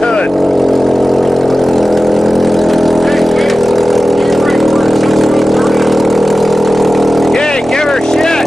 hood. Okay, give her shit.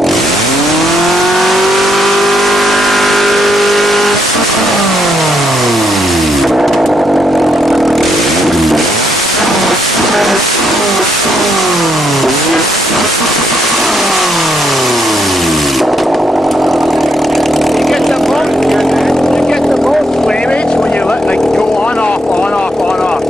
You get the most, you get the most flamage when you let like go on off, on off, on off.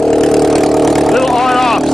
Little on offs.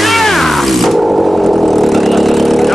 Yeah!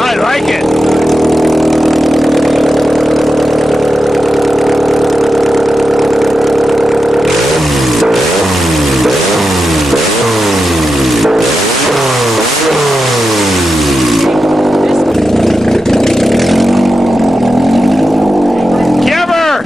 I like it. Give her!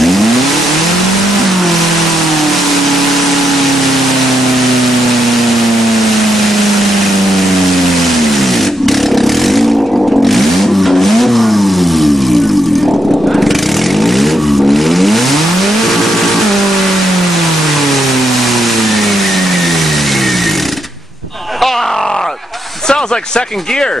Ah! sounds like second gear.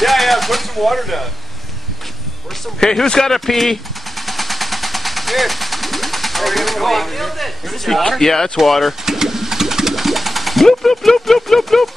Yeah, yeah, put some water down. Where's Okay, who's got a pee? here? Oh, Is this water? Yeah, that's water. Bloop, bloop, bloop, bloop, bloop, bloop.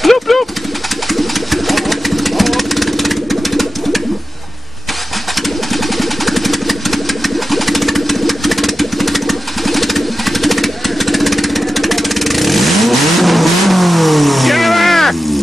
Bloop, bloop. Get her!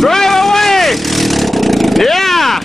Drive away! Yeah!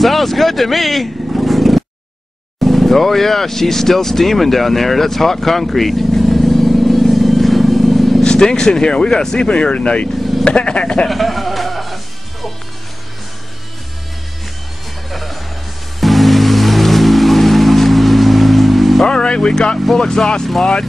Sounds good to me. Oh yeah, she's still steaming down there. That's hot concrete. Stinks in here. We gotta sleep in here tonight. All right, we got full exhaust mod.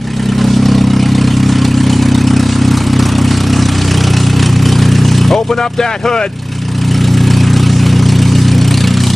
Open up that hood.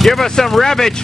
Give us some revage.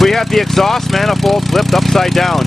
We have the exhaust manifold flipped upside down.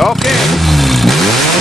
Okay.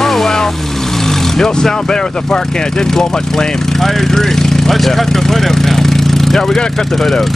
Oh well. It'll sound better with a fart can. It didn't blow much flame. I agree. Let's Yeah. cut the hood out now. Yeah, we gotta cut the hood out.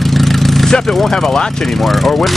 Except it won't have a latch anymore. Or when.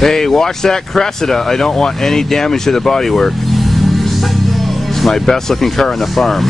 Hey, watch that Cressida. I don't want any damage to the bodywork. It's my best looking car on the farm.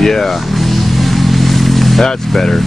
Yeah. That's better.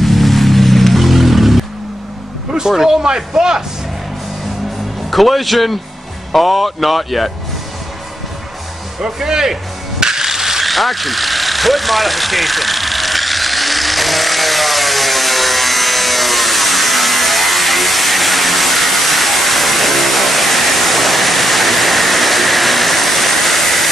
Who Recording. stole my bus? Collision. Oh, not yet. Okay. Action. Hood modification.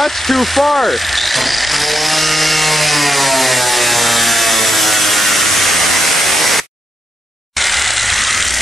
That's too far.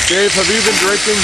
Dave, have you been drinking?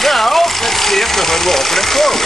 Now, let's see if the hood will open and close.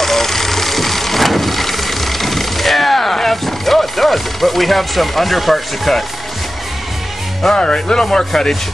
Uh-oh. Yeah. Have- oh, it does, but we have some under parts to cut. All right, little more cuttage.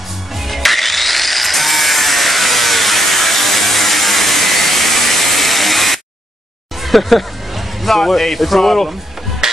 Not a, a problem. A little,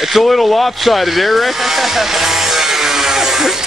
it's a little lopsided, Eric.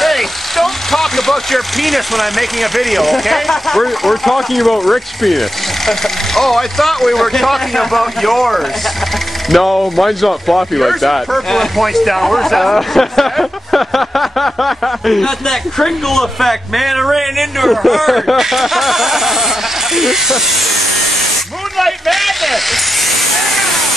Hey, don't talk about your penis when I'm making a video, okay? We're, we're talking about Rick's penis. oh, I thought we were talking about yours. No, mine's not floppy like Yours is that. purple and points downwards. Where's that? Got that crinkle effect, man. I ran into her hard. Moonlight Madness!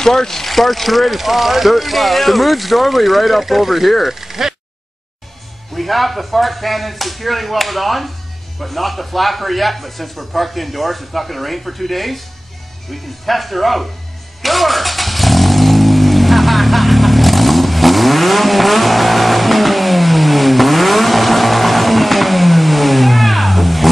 Sparks, Sparks right. the, the moon's normally right up over here. We have the fart cannon securely welded on, but not the flapper yet. But since we're parked indoors, it's not going to rain for two days. We can test her out. Go her!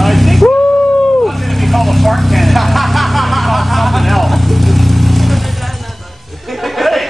I think it's not going to be called a fart cannon. It's gonna be called something else. hey,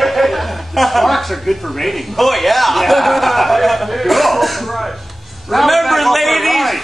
the sparks are good for ratings. Oh yeah. Remember, ladies,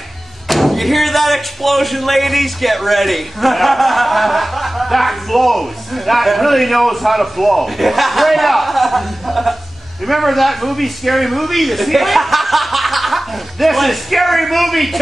you hear that explosion, ladies? Get ready. That blows. That really knows how to blow. Straight up. Remember that movie, Scary Movie? You see it? This is Scary Movie 2.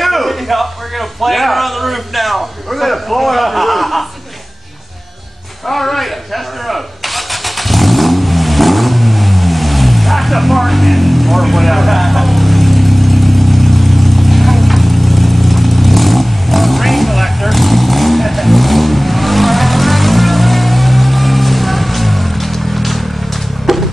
Yep, we're gonna play Yeah. it on the roof now. We're going to blow it on the roof. All right, test her out. Fart or whatever. Rain collector.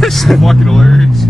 This is fucking hilarious.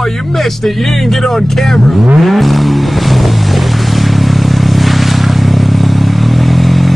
Oh, you missed it. You didn't get on camera.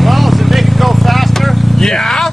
Well, does it make it go faster? Yeah?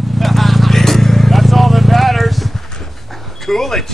That's all that matters. Coolidge.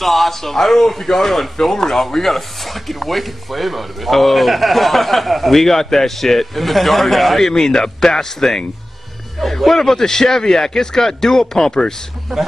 That's awesome. I don't know if you got it on film or not. We got a fucking wicked flame out of it. Oh, we got that shit. In the dark. What do you mean the best thing? What about the Cheviac? It's got dual pumpers. and,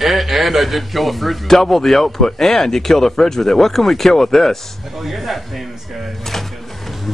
and I did kill a fridge with it. Double the output. And you killed a fridge with it. What can we kill with this? Oh, you're that famous guy.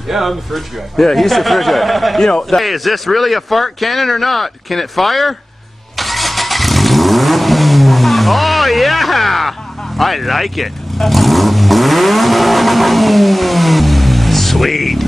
Yeah, I'm the fridge guy. Yeah, he's the fridge guy. You know, hey, is this really a fart cannon or not? Can it fire? Oh, yeah! I like it. Sweet.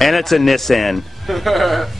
and it's a Nissan.